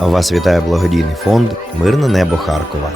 Вас вітає благодійний фонд Мирне небо Харкова.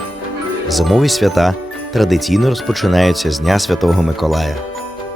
Зимові свята традиційно розпочинаються з Дня Святого Миколая.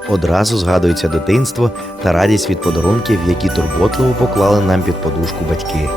Одразу згадується дитинство та радість від подарунків, які турботливо поклали нам під подушку батьки.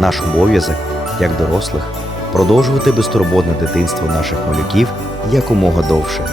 Наш обов'язок, як дорослих, продовжувати безтурботне дитинство наших малюків якомога довше.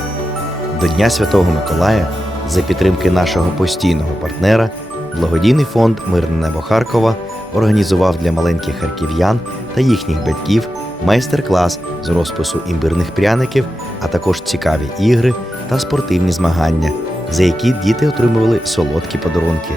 До Дня Святого Миколая за підтримки нашого постійного партнера благодійний фонд Мирне небо Харкова організував для маленьких харків'ян та їхніх батьків майстер-клас з розпису імбирних пряників, а також цікаві ігри та спортивні змагання, за які діти отримували солодкі подарунки.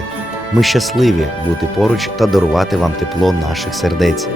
Ми щасливі бути поруч та дарувати вам тепло наших сердець.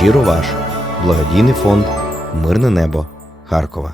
Щиро ваш благодійний фонд Мирне небо Харкова.